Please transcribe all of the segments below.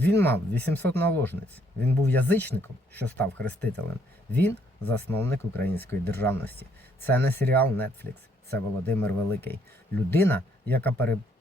Він мав 800 наложниць. Він був язичником, що став хрестителем. Він засновник української державності. Це не серіал Netflix, це Володимир Великий. Людина, яка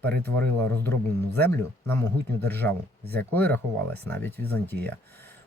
перетворила роздроблену землю на могутню державу, з якої рахувалась навіть Візантія.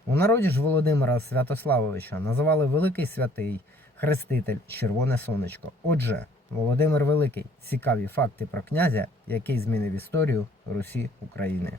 У народі ж Володимира Святославовича називали Великий Святий, Хреститель, Червоне Сонечко. Отже, Володимир Великий цікаві факти про князя, який змінив історію Русі України.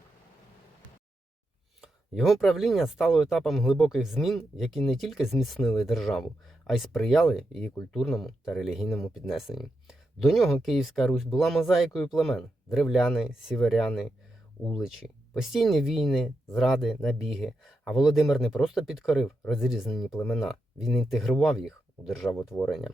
Його правління стало етапом глибоких змін, які не тільки зміцнили державу, а й сприяли її культурному та релігійному піднесенню. До нього Київська Русь була мозаїкою племен: древляни, сіверяни, уличі, постійні війни, зради, набіги. А Володимир не просто підкорив розрізнені племена, він інтегрував їх у державотворення.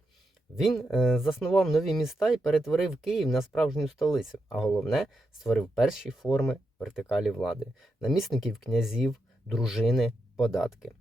Він е, заснував нові міста і перетворив Київ на справжню столицю, а головне створив перші форми вертикалі влади намісників князів, дружини, податки.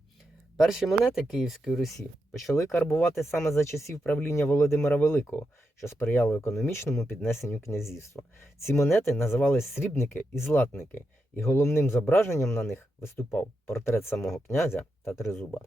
Перші монети Київської Русі почали карбувати саме за часів правління Володимира Великого, що сприяло економічному піднесенню князівства. Ці монети називали срібники і златники, і головним зображенням на них виступав портрет самого князя та тризуба.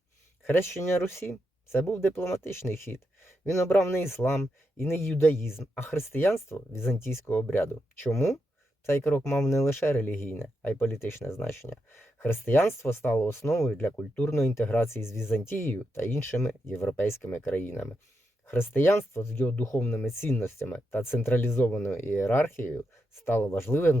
Хрещення Русі це був дипломатичний хід. Він обрав не іслам і не юдаїзм, а християнство візантійського обряду. Чому? Цей крок мав не лише релігійне, а й політичне значення. Християнство стало основою для культурної інтеграції з Візантією та іншими європейськими країнами. Християнство з його духовними цінностями та централізованою ієрархією стало важливим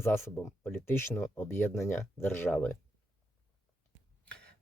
засобом політичного об'єднання держави.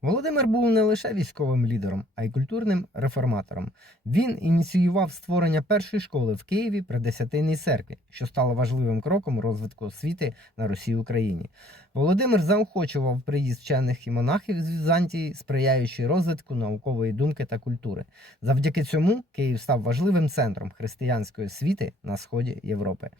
Володимир був не лише військовим лідером, а й культурним реформатором. Він ініціював створення першої школи в Києві при Десятинній церкві, що стало важливим кроком розвитку освіти на Росії Україні. Володимир заохочував приїзд вчених і монахів з Візантії, сприяючи розвитку наукової думки та культури. Завдяки цьому Київ став важливим центром християнської освіти на сході Європи.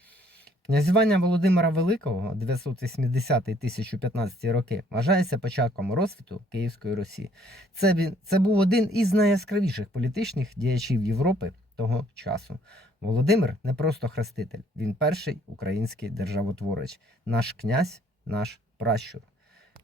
Князювання Володимира Великого 980-1015 роки вважається початком розквіту Київської Русі. Це, це був один із найяскравіших політичних діячів Європи того часу. Володимир не просто хреститель, він перший український державотворець, наш князь, наш пращур.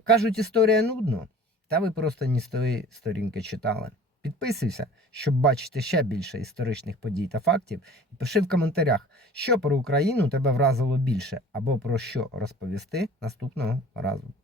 Кажуть, історія нудно, та ви просто не з тої сторінки читали. Підписуйся, щоб бачити ще більше історичних подій та фактів, і пиши в коментарях, що про Україну тебе вразило більше, або про що розповісти наступного разу.